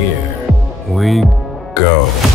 here we go.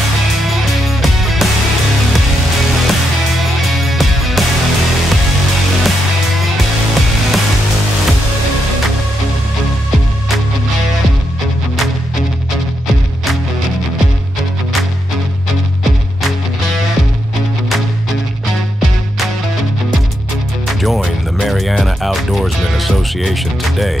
Join the Marianna Outdoorsmen Association today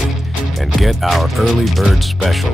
and get our early bird special,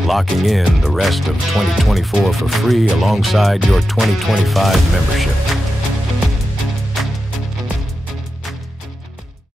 locking in the rest of 2024 for free alongside your 2025 membership.